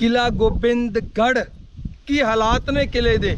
ਕਿਲਾ ਗੋਬਿੰਦਗੜ੍ਹ ਕੀ ਹਾਲਾਤ ਨੇ ਕਿਲੇ ਦੇ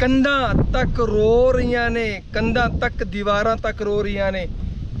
ਕੰਧਾਂ ਤੱਕ ਰੋ ਰਹੀਆਂ ਨੇ ਕੰਧਾਂ ਤੱਕ ਦੀਵਾਰਾਂ ਤੱਕ ਰੋ ਰਹੀਆਂ ਨੇ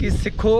ਕਿ ਸਿੱਖੋ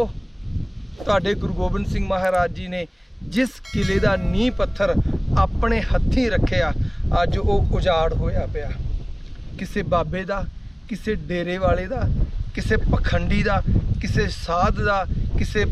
ਤੁਹਾਡੇ ਗੁਰੂ ਗੋਬਿੰਦ ਸਿੰਘ ਮਹਾਰਾਜ ਜੀ ਨੇ ਜਿਸ ਕਿਲੇ ਦਾ ਨੀਂਹ ਪੱਥਰ ਆਪਣੇ ਹੱਥੀਂ ਰੱਖਿਆ ਅੱਜ ਉਹ ਉਜਾੜ ਹੋਇਆ ਪਿਆ ਕਿਸੇ ਬਾਬੇ ਦਾ ਕਿਸੇ ਡੇਰੇ ਵਾਲੇ ਦਾ ਕਿਸੇ ਪਖੰਡੀ ਦਾ ਕਿਸੇ ਸਾਧ ਦਾ ਕਿਸੇ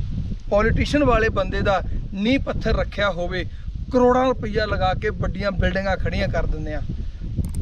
ਪੋਲੀਟੀਸ਼ੀਅਨ ਵਾਲੇ ਬੰਦੇ ਦਾ ਨੀਂਹ ਪੱਥਰ ਰੱਖਿਆ ਹੋਵੇ ਕਰੋੜਾਂ ਰੁਪਈਆ ਲਗਾ ਕੇ ਵੱਡੀਆਂ ਬਿਲਡਿੰਗਾਂ ਖੜੀਆਂ ਕਰ ਦਿੰਦੇ ਆ।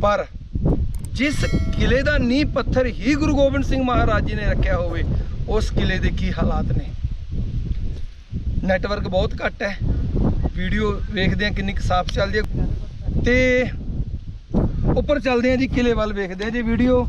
ਪਰ ਜਿਸ ਕਿਲੇ ਦਾ ਨੀਂਹ ਪੱਥਰ ਹੀ ਗੁਰੂ ਗੋਬਿੰਦ ਸਿੰਘ ਮਹਾਰਾਜ ਜੀ ਨੇ ਰੱਖਿਆ ਹੋਵੇ, ਉਸ ਕਿਲੇ ਦੇ ਕੀ ਹਾਲਾਤ ਨੇ? ਨੈਟਵਰਕ ਬਹੁਤ ਘੱਟ ਹੈ। ਵੀਡੀਓ ਵੇਖਦੇ ਆ ਕਿੰਨੀ ਕੁ ਸਾਫ਼ ਚੱਲਦੀ ਹੈ। ਤੇ ਉੱਪਰ ਚੱਲਦੇ ਆ ਜੀ, ਕਿਲੇ ਵੱਲ ਵੇਖਦੇ ਆ ਜੀ ਵੀਡੀਓ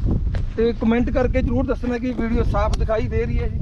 ਤੇ ਕਮੈਂਟ ਕਰਕੇ ਜਰੂਰ ਦੱਸਣਾ ਕਿ ਵੀਡੀਓ ਸਾਫ਼ ਦਿਖਾਈ ਦੇ ਰਹੀ ਹੈ ਜੀ।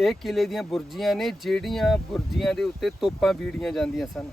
ਇਹ ਕਿਲੇ ਦੀਆਂ ਬੁਰਜੀਆਂ ਨੇ ਜਿਹੜੀਆਂ ਬੁਰਜੀਆਂ ਦੇ ਉੱਤੇ ਤੋਪਾਂ ਵੀੜੀਆਂ ਜਾਂਦੀਆਂ ਸਨ।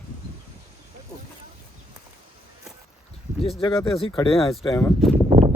ਜਿਸ ਜਗ੍ਹਾ ਤੇ ਅਸੀਂ ਖੜੇ ਹਾਂ ਇਸ ਟਾਈਮ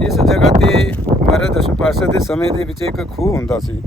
ਇਸ ਜਗ੍ਹਾ ਤੇ ਮਹਾਰਾਜ ਦਸ਼ਮ ਪਾਤਸ਼ਾਹ ਦੇ ਸਮੇਂ ਦੇ ਵਿੱਚ ਇੱਕ ਖੂਹ ਹੁੰਦਾ ਸੀ।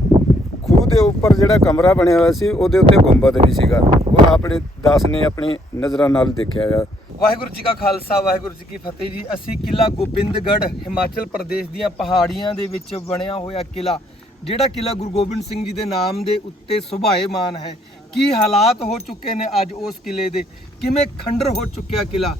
ਖੂਹ ਦੇ ਉੱਪਰ ਜਿਹੜਾ ਕਮਰਾ ਬਣਿਆ ਹੋਇਆ ਸੀ ਉਹਦੇ ਉੱਤੇ ਗੁੰਬਦ ਵੀ ਸੀਗਾ। ਉਹ ਆਪਣੇ ਦਾਸ ਨੇ ਆਪਣੀ ਨਜ਼ਰਾਂ ਨਾਲ ਦੇਖਿਆ ਆ। ਵਾਹਿਗੁਰੂ ਜੀ ਕਾ ਖਾਲਸਾ ਵਾਹਿਗੁਰੂ ਜੀ ਕੀ ਫਤਿਹ ਜੀ। ਅਸੀਂ ਕਿਲਾ ਗੋਬਿੰਦਗੜ੍ਹ ਹਿਮਾਚਲ ਪ੍ਰਦੇਸ਼ ਦੀਆਂ ਪਹਾੜੀਆਂ ਦੇ ਵਿੱਚ ਬਣਿਆ ਹੋਇਆ ਕਿਲਾ ਜਿਹੜਾ ਕਿਲਾ ਗੁਰੂ ਗੋਬਿੰਦ ਸਿੰਘ ਜੀ ਦੇ ਨਾਮ ਦੇ ਉੱਤੇ ਸੁਭਾਏਮਾਨ ਹੈ, ਕੀ ਹਾਲਾਤ ਹੋ ਚੁੱਕੇ ਨੇ ਅੱਜ ਉਸ ਕਿਲੇ ਦੇ? ਕਿਵੇਂ ਖੰਡਰ ਹੋ ਚੁੱਕਿਆ ਕਿਲਾ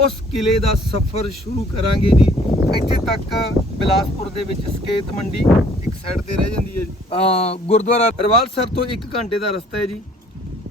ਉਸ ਕਿਲੇ ਦਾ ਸਫ਼ਰ ਸ਼ੁਰੂ ਕਰਾਂਗੇ ਜੀ। ਇੱਥੇ ਤੱਕ ਬਿਲਾਸਪੁਰ ਦੇ ਵਿੱਚ ਸਕੇਤ ਮੰਡੀ ਇੱਕ ਸਾਈਡ ਤੇ ਰਹਿ ਜਾਂਦੀ ਹੈ ਜੀ। ਗੁਰਦੁਆਰਾ ਰਵਾਲ ਸਰ ਤੋਂ 1 ਘੰਟੇ ਦਾ ਰਸਤਾ ਹੈ ਜੀ।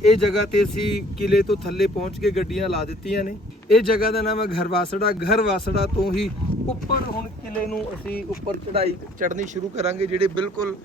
ਇਹ ਜਗ੍ਹਾ ਤੇ ਅਸੀਂ ਕਿਲੇ ਤੋਂ ਥੱਲੇ ਪਹੁੰਚ ਕੇ ਗੱਡੀਆਂ ਲਾ ਦਿੱਤੀਆਂ ਨੇ। ਇਹ ਜਗ੍ਹਾ ਦਾ ਨਾਮ ਹੈ ਘਰਵਾਸੜਾ ਘਰਵਾਸੜਾ ਤੋਂ ਹੀ ਉੱਪਰ ਹੁਣ ਕਿਲੇ ਨੂੰ ਅਸੀਂ ਉੱਪਰ ਚੜਾਈ ਚੜ੍ਹਨੀ ਸ਼ੁਰੂ ਕਰਾਂਗੇ, ਜਿਹੜੇ ਬਿਲਕੁਲ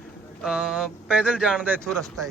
ਪੈਦਲ ਜਾਣ ਦਾ ਇੱਥੋਂ ਰਸਤਾ ਹੈ।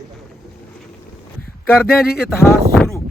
ਕਰਦੇ ਹਾਂ ਜੀ ਇਤਿਹਾਸ ਸ਼ੁਰੂ।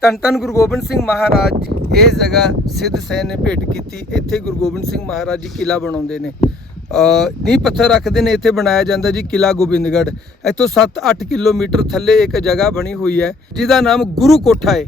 ਧੰਨ ਧੰਨ ਗੁਰੂ ਗੋਬਿੰਦ ਸਿੰਘ ਮਹਾਰਾਜ ਇਹ ਜਗ੍ਹਾ ਸਿੱਧ ਸੈਨ ਨੇ ਭੇਟ ਕੀਤੀ। ਇੱਥੇ ਗੁਰੂ ਗੋਬਿੰਦ ਸਿੰਘ ਮਹਾਰਾਜ ਜੀ ਕਿਲਾ ਬਣਾਉਂਦੇ ਨੇ। ਅ ਨੀਂਹ ਪੱਥਰ ਰੱਖਦੇ ਨੇ, ਇੱਥੇ ਬਣਾਇਆ ਜਾਂਦਾ ਜੀ ਕਿਲਾ ਗੋਬਿੰਦਗੜ੍ਹ। ਇੱਥੋਂ 7-8 ਕਿਲੋਮੀਟਰ ਥੱਲੇ ਇੱਕ ਜਗ੍ਹਾ ਬਣੀ ਹੋਈ ਹੈ, ਜਿਹਦਾ ਨਾਮ ਗੁਰੂ ਕੋਠਾ ਹੈ।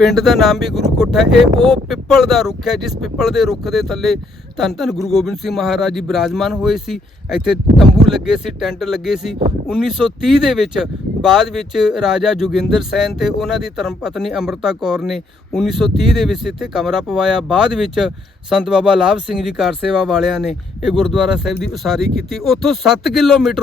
ਪਿੰਡ ਦਾ ਨਾਮ ਵੀ ਗੁਰੂ ਕੋਠਾ ਹੈ। ਇਹ ਉਹ ਪਿੱਪਲ ਦਾ ਰੁੱਖ ਹੈ, ਜਿਸ ਪਿੱਪਲ ਦੇ ਰੁੱਖ ਦੇ ਥੱਲੇ ਧੰਨ ਧੰਨ ਗੁਰੂ ਗੋਬਿੰਦ ਸਿੰਘ ਮਹਾਰਾਜ ਜੀ ਬਿਰਾਜਮਾਨ ਹੋਏ ਸੀ। ਇੱਥੇ ਤੰਬੂ ਲੱਗੇ ਸੀ, ਟੈਂਟ ਲੱਗੇ ਸੀ। 1930 ਦੇ ਵਿੱਚ, ਬਾਅਦ ਵਿੱਚ ਰਾਜਾ ਜੋਗਿੰਦਰ ਸੈਨ ਤੇ ਉਹਨਾਂ ਦੀ ਧਰਮ ਪਤਨੀ ਅੰਮ੍ਰਿਤਾ ਕੌਰ ਨੇ 1930 ਦੇ ਵਿੱਚ ਇੱਥੇ ਕਮਰਾ ਪਵਾਇਆ। ਬਾਅਦ ਵਿੱਚ ਸੰਤ ਬਾਬਾ ਲਾਭ ਸਿੰਘ ਜੀ ਕਾਰ ਸੇਵਾ ਵਾਲਿਆਂ ਨੇ ਇਹ ਗੁਰਦੁਆਰਾ ਸਾਹਿਬ ਦੀ ਉਸਾਰੀ ਕੀਤੀ। ਉੱਥੋਂ 7 ਕਿਲੋਮੀਟਰ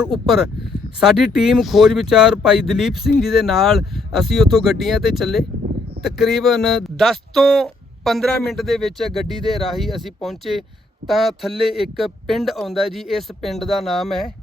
ਉੱਪਰ ਸਾਡੀ ਟੀਮ ਖੋਜ ਵਿਚਾਰ ਭਾਈ ਦਲੀਪ ਸਿੰਘ ਜੀ ਦੇ ਨਾਲ ਅਸੀਂ ਉੱਥੋਂ ਗੱਡੀਆਂ ਤੇ ਚੱਲੇ। ਤਕਰੀਬਨ 10 ਤੋਂ 15 ਮਿੰਟ ਦੇ ਵਿੱਚ ਗੱਡੀ ਦੇ ਰਾਹੀਂ ਅਸੀਂ ਪਹੁੰਚੇ ਤਾਂ ਥੱਲੇ ਇੱਕ ਪਿੰਡ ਆਉਂਦਾ ਜੀ, ਇਸ ਪਿੰਡ ਦਾ ਨਾਮ ਹੈ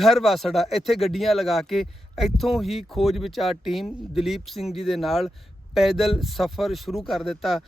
ਘਰਵਾਸੜਾ ਇੱਥੇ ਗੱਡੀਆਂ ਲਗਾ ਕੇ ਇੱਥੋਂ ਹੀ ਖੋਜ ਵਿਚਾਰ ਟੀਮ ਦਲੀਪ ਸਿੰਘ ਜੀ ਦੇ ਨਾਲ ਪੈਦਲ ਸਫ਼ਰ ਸ਼ੁਰੂ ਕਰ ਦਿੱਤਾ।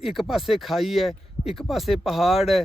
ਇੱਕ ਪਾਸੇ ਖਾਈ ਹੈ, ਇੱਕ ਪਾਸੇ ਪਹਾੜ ਹੈ,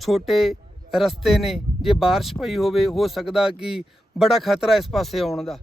ਛੋਟੇ ਰਸਤੇ ਨੇ। ਜੇ ਬਾਰਿਸ਼ ਪਈ ਹੋਵੇ, ਹੋ ਸਕਦਾ ਕਿ ਬੜਾ ਖਤਰਾ ਇਸ ਪਾਸੇ ਆਉਣ ਦਾ।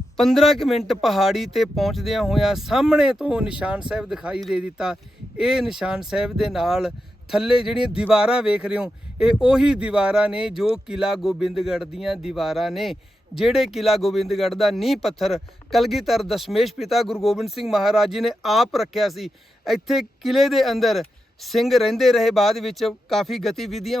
15 ਕੁ ਮਿੰਟ ਪਹਾੜੀ ਤੇ ਪਹੁੰਚਦਿਆਂ ਹੋਇਆਂ ਸਾਹਮਣੇ ਤੋਂ ਨਿਸ਼ਾਨ ਸਾਹਿਬ ਦਿਖਾਈ ਦੇ ਦਿੱਤਾ। ਇਹ ਨਿਸ਼ਾਨ ਸਾਹਿਬ ਦੇ ਨਾਲ ਥੱਲੇ ਜਿਹੜੀਆਂ ਦੀਵਾਰਾਂ ਵੇਖ ਰਹੇ ਹੋ, ਇਹ ਉਹੀ ਦੀਵਾਰਾਂ ਨੇ ਜੋ ਕਿਲਾ ਗੋਬਿੰਦਗੜ੍ਹ ਦੀਆਂ ਦੀਵਾਰਾਂ ਨੇ, ਜਿਹੜੇ ਕਿਲਾ ਗੋਬਿੰਦਗੜ੍ਹ ਦਾ ਨੀਂਹ ਪੱਥਰ ਕਲਗੀਧਰ ਦਸ਼ਮੇਸ਼ ਪਿਤਾ ਗੁਰੂ ਗੋਬਿੰਦ ਸਿੰਘ ਮਹਾਰਾਜ ਜੀ ਨੇ ਆਪ ਰੱਖਿਆ ਸੀ। ਇੱਥੇ ਕਿਲੇ ਦੇ ਅੰਦਰ ਸਿੰਘ ਰਹਿੰਦੇ ਰਹੇ, ਬਾਅਦ ਵਿੱਚ ਕਾਫੀ ਗਤੀਵਿਧੀਆਂ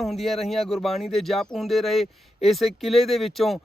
ਹੁੰਦੀਆਂ ਰਹੀਆਂ, ਗੁਰਬਾਣੀ ਦੇ ਜਾਪ ਹੁੰਦੇ ਰਹੇ। ਇਸੇ ਕਿਲੇ ਦੇ ਵਿੱਚੋਂ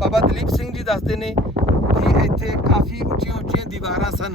ਬਾਬਾ ਦਲੀਪ ਸਿੰਘ ਜੀ ਦੱਸਦੇ ਨੇ ਕਿ ਇੱਥੇ ਕਾਫੀ ਉੱਚੀਆਂ ਉੱਚੀਆਂ ਦੀਵਾਰਾਂ ਸਨ।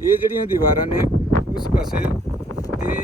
ਇਹ ਜਿਹੜੀਆਂ ਦੀਵਾਰਾਂ ਨੇ, ਉਸ ਪਾਸੇ ਤੇ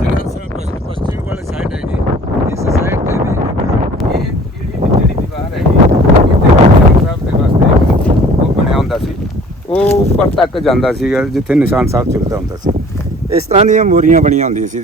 ਜਿਹੜਾ ਸਾ ਪਸ਼- ਪશ્ਚਿਮ ਵਾਲੇ ਸਾਈਡ ਹੈ ਜੀ, ਇਸ ਸਾਈਡ ਤੇ ਵੀ ਇਹ ਜਿਹੜੀ ਜਿਹੜੀ ਦੀਵਾਰ ਹੈ ਜੀ ਇੱਥੇ ਗੁਰੂ ਸਾਹਿਬ ਦੇ ਵਾਸਤੇ ਉਹ ਬਣਿਆ ਹੁੰਦਾ ਸੀ। ਉਹ ਉੱਪਰ ਤੱਕ ਜਾਂਦਾ ਸੀਗਾ, ਜਿੱਥੇ ਨਿਸ਼ਾਨ ਸਾਹਿਬ ਚੁੱਕਦਾ ਹੁੰਦਾ ਸੀ। ਇਸ ਤਰ੍ਹਾਂ ਦੀਆਂ ਮੋਰੀਆਂ ਬਣੀਆਂ ਹੁੰਦੀਆਂ ਸੀ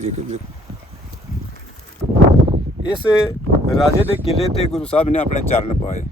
ਇਸ ਰਾਜੇ ਦੇ ਕਿਲੇ ਤੇ ਗੁਰੂ ਸਾਹਿਬ ਨੇ ਆਪਣੇ ਚਰਨ ਪਾਏ।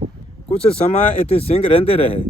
ਕੁਝ ਸਮਾਂ ਇੱਥੇ ਸਿੰਘ ਰਹਿੰਦੇ ਰਹੇ।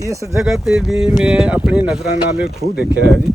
ਇਸ ਜਗ੍ਹਾ ਤੇ ਵੀ ਮੈਂ ਆਪਣੀ ਨਜ਼ਰਾਂ ਨਾਲ ਖੂਹ ਦੇਖਿਆ ਹੈ ਜੀ।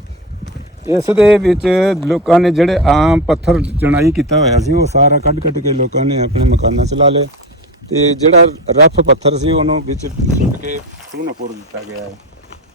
ਇਸ ਦੇ ਵਿੱਚ ਲੋਕਾਂ ਨੇ ਜਿਹੜੇ ਆਮ ਪੱਥਰ ਚਣਾਈ ਕੀਤਾ ਹੋਇਆ ਸੀ ਉਹ ਸਾਰਾ ਕੱਢ ਕੱਢ ਕੇ ਲੋਕਾਂ ਨੇ ਆਪਣੇ ਮਕਾਨਾਂ 'ਚ ਲਾ ਲਏ ਤੇ ਜਿਹੜਾ ਰਫ ਪੱਥਰ ਸੀ ਉਹਨੂੰ ਵਿੱਚ ਸੁੱਟ ਕੇ ਖੂਹ ਨੂੰ ਪੁਰ ਦਿੱਤਾ ਗਿਆ ਹੈ।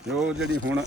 ਜੋ ਜਿਹੜੀ ਹੁਣ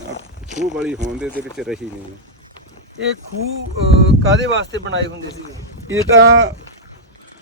ਖੂਹ ਵਾਲੀ ਹੋਣ ਦੇ ਵਿੱਚ ਰਹੀ ਨਹੀਂ ਹੈ। ਇਹ ਖੂਹ ਕਾਦੇ ਵਾਸਤੇ ਬਣਾਏ ਹੁੰਦੇ ਸੀ? ਇਹ ਤਾਂ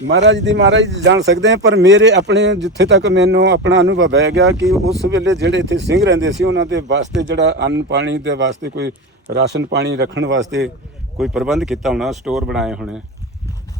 ਮਹਾਰਾਜ ਦੀ ਮਹਾਰਾਜ ਜਾਣ ਸਕਦੇ ਆ ਪਰ ਮੇਰੇ ਆਪਣੇ ਜਿੱਥੇ ਤੱਕ ਮੈਨੂੰ ਆਪਣਾ ਅਨੁਭਵ ਹੈ ਗਿਆ ਕਿ ਉਸ ਵੇਲੇ ਜਿਹੜੇ ਇੱਥੇ ਸਿੰਘ ਰਹਿੰਦੇ ਸੀ ਉਹਨਾਂ ਦੇ ਵਾਸਤੇ ਜਿਹੜਾ ਅੰਨ ਪਾਣੀ ਦੇ ਵਾਸਤੇ ਕੋਈ ਰਾਸ਼ਨ ਪਾਣੀ ਰੱਖਣ ਵਾਸਤੇ ਕੋਈ ਪ੍ਰਬੰਧ ਕੀਤਾ ਹੋਣਾ ਸਟੋਰ ਬਣਾਏ ਹੋਣੇ।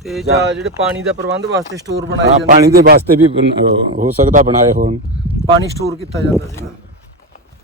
ਤੇ ਜਾਂ- ਜਿਹੜੇ ਪਾਣੀ ਦਾ ਪ੍ਰਬੰਧ ਵਾਸਤੇ ਸਟੋਰ ਬਣਾਏ ਜਾਂਦੇ ਪਾਣੀ ਦੇ ਵਾਸਤੇ ਵੀ ਬਣ- ਅਹ ਹੋ ਸਕਦਾ ਬਣਾਏ ਹੋਣ। ਪਾਣੀ ਸਟੋਰ ਕੀਤਾ ਜਾਂਦਾ ਸੀ।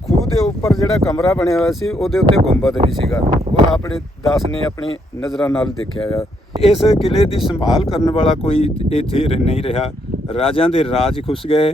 ਖੂਹ ਦੇ ਉੱਪਰ ਜਿਹੜਾ ਕਮਰਾ ਬਣਿਆ ਹੋਇਆ ਸੀ, ਉਹਦੇ ਉੱਤੇ ਗੁੰਬਦ ਵੀ ਸੀਗਾ। ਉਹ ਆਪਣੇ ਦਾਸ ਨੇ ਆਪਣੀ ਨਜ਼ਰਾਂ ਨਾਲ ਦੇਖਿਆ ਆ। ਇਸ ਕਿਲੇ ਦੀ ਸੰਭਾਲ ਕਰਨ ਵਾਲਾ ਕੋਈ ਇੱਥੇ ਨਹੀਂ ਰਿਹਾ। ਰਾਜਾਂ ਦੇ ਰਾਜ ਖੁੱਸ ਗਏ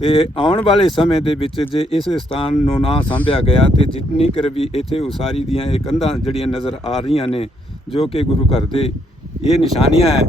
ਤੇ ਆਉਣ ਵਾਲੇ ਸਮੇਂ ਦੇ ਵਿੱਚ ਜੇ ਇਸ ਸਥਾਨ ਨੂੰ ਨਾ ਸੰਭਿਆ ਗਿਆ, ਤੇ ਜਿੰਨੀ ਕਰ ਵੀ ਇੱਥੇ ਉਸਾਰੀ ਦੀਆਂ ਇਹ ਕੰਧਾਂ ਜਿਹੜੀਆਂ ਨਜ਼ਰ ਆ ਰਹੀਆਂ ਨੇ, ਜੋ ਕਿ ਗੁਰੂ ਘਰ ਦੇ ਇਹ ਨਿਸ਼ਾਨੀਆਂ ਹੈ,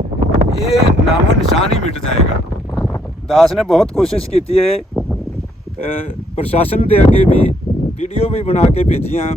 ਇਹ ਨਾਮੋ ਨਿਸ਼ਾਨ ਹੀ ਮਿਟ ਜਾਏਗਾ। ਦਾਸ ਨੇ ਬਹੁਤ ਕੋਸ਼ਿਸ਼ ਕੀਤੀ ਹੈ ਪ੍ਰਸ਼ਾਸਨ ਦੇ ਅੱਗੇ ਵੀ ਵੀਡੀਓ ਵੀ ਬਣਾ ਕੇ ਭੇਜੀਆਂ।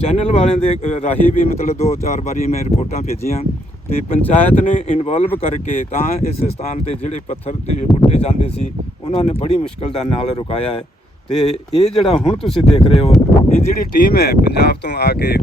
ਚੈਨਲ ਵਾਲਿਆਂ ਦੇ ਰਾਹੀਂ ਵੀ ਮਤਲਬ ਦੋ ਚਾਰ ਵਾਰੀ ਮੈਂ ਰਿਪੋਰਟਾਂ ਭੇਜੀਆਂ ਤੇ ਪੰਚਾਇਤ ਨੇ ਇਨਵੋਲਵ ਕਰਕੇ ਤਾਂ ਇਸ ਸਥਾਨ ਤੇ ਜਿਹੜੇ ਪੱਥਰ ਤੇ ਪੁੱਟੇ ਜਾਂਦੇ ਸੀ, ਉਹਨਾਂ ਨੇ ਬੜੀ ਮੁਸ਼ਕਲ ਦਾ ਨਾਲ ਰੁਕਾਇਆ ਹੈ। ਤੇ ਇਹ ਜਿਹੜਾ ਹੁਣ ਤੁਸੀਂ ਦੇਖ ਰਹੇ ਹੋ, ਇਹ ਜਿਹੜੀ ਟੀਮ ਹੈ ਪੰਜਾਬ ਤੋਂ ਆ ਕੇ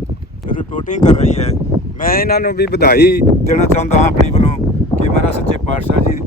ਰਿਪੋਰਟਿੰਗ ਕਰ ਰਹੀ ਹੈ। ਮੈਂ ਇਹਨਾਂ ਨੂੰ ਵੀ ਵਧਾਈ ਦੇਣਾ ਚਾਹੁੰਦਾ ਹਾਂ ਆਪਣੀ ਵੱਲੋਂ ਕਿ ਮਹਾਰਾਜ ਸੱਚੇ ਪਾਤਸ਼ਾਹ ਜੀ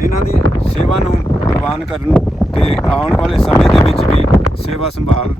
ਇਹਨਾਂ ਦੀ ਸੇਵਾ ਨੂੰ ਪ੍ਰਵਾਨ ਕਰਨ ਤੇ ਆਉਣ ਵਾਲੇ ਸਮੇਂ ਦੇ ਵਿੱਚ ਵੀ ਸੇਵਾ ਸੰਭਾਲ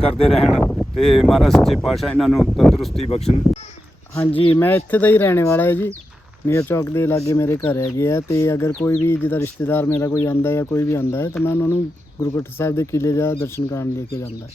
ਕਰਦੇ ਰਹਿਣ ਤੇ ਮਹਾਰਾਜ ਸੱਚੇ ਪਾਤਸ਼ਾਹ ਇਹਨਾਂ ਨੂੰ ਤੰਦਰੁਸਤੀ ਬਖਸ਼ਣ। ਹਾਂਜੀ, ਮੈਂ ਇੱਥੇ ਦਾ ਹੀ ਰਹਿਣੇ ਵਾਲਾ ਹੈ ਜੀ। ਨੀਅਰ ਚੌਕ ਦੇ ਲਾਗੇ ਮੇਰੇ ਘਰ ਹੈਗੇ ਆ ਤੇ ਅਗਰ ਕੋਈ ਵੀ ਜਿਹਦਾ ਰਿਸ਼ਤੇਦਾਰ ਮੇਰਾ ਕੋਈ ਆਂਦਾ ਜਾਂ ਕੋਈ ਵੀ ਆਂਦਾ ਹੈ ਤਾਂ ਮੈਂ ਉਹਨਾਂ ਨੂੰ ਗੁਰੂ ਗੁਰਗੁੱਟ ਸਾਹਿਬ ਦੇ ਕਿਲੇ ਦਾ ਦਰਸ਼ਨ ਕਰਨ ਲੈ ਕੇ ਜਾਂਦਾ ਹੈ।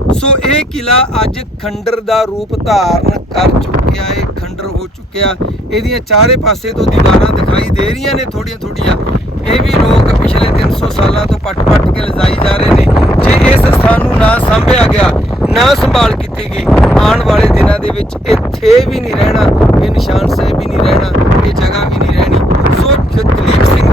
ਸੋ ਇਹ ਕਿਲਾ ਅੱਜ ਖੰਡਰ ਦਾ ਰੂਪ ਧਾਰਨ ਕਰ ਚੁੱਕਿਆ ਹੈ, ਖੰਡਰ ਹੋ ਚੁੱਕਿਆ। ਇਹਦੀਆਂ ਚਾਰੇ ਪਾਸੇ ਤੋਂ ਦੀਵਾਰਾਂ ਦਿਖਾਈ ਦੇ ਰਹੀਆਂ ਨੇ ਥੋੜੀਆਂ ਥੋੜੀਆਂ। ਇਹ ਵੀ ਲੋਕ ਪਿਛਲੇ 300 ਸਾਲਾਂ ਤੋਂ ਪੱਟ-ਪੱਟ ਕੇ ਲਿਜਾਈ ਜਾ ਰਹੇ ਨੇ। ਜੇ ਇਸ ਸਥਾਨ ਨੂੰ ਨਾ ਸੰਭਿਆ ਗਿਆ, ਨਾ ਸੰਭਾਲ ਕੀਤੀ ਗਈ, ਆਉਣ ਵਾਲੇ ਦਿਨਾਂ ਦੇ ਵਿੱਚ ਇੱਥੇ ਵੀ ਨਹੀਂ ਰਹਿਣਾ, ਇਹ ਨਿਸ਼ਾਨ ਸਾਹਿਬ ਵੀ ਨਹੀਂ ਰਹਿਣਾ, ਇਹ ਜਗ੍ਹਾ ਵੀ ਨਹੀਂ ਰਹਿਣੀ ਸੋ ਜ- ਦਲੀਪ ਸਿੰਘ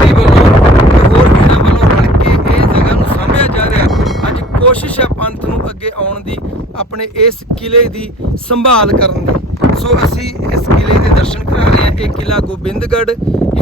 ਦੇ ਵੱਲੋਂ ਤੇ ਹੋਰ ਵੀਰਾਂ ਵੱਲੋਂ ਰਲ ਕੇ ਇਹ ਜਗ੍ਹਾ ਨੂੰ ਸਾਂਭਿਆ ਜਾ ਰਿਹਾ ਅੱਜ ਕੋਸ਼ਿਸ਼ ਹੈ ਪੰਥ ਨੂੰ ਅੱਗੇ ਆਉਣ ਦੀ ਆਪਣੇ ਇਸ ਕਿਲੇ ਦੀ ਸੰਭਾਲ ਕਰਨ ਦੀ। ਸੋ ਅਸੀਂ ਇਸ ਕਿਲੇ ਦੇ ਦਰਸ਼ਨ ਕਰਾ ਰਹੇ ਹਾਂ ਇਹ ਕਿਲਾ ਗੋਬਿੰਦਗੜ੍ਹ,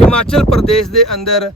ਹਿਮਾਚਲ ਪ੍ਰਦੇਸ਼ ਦੇ ਅੰਦਰ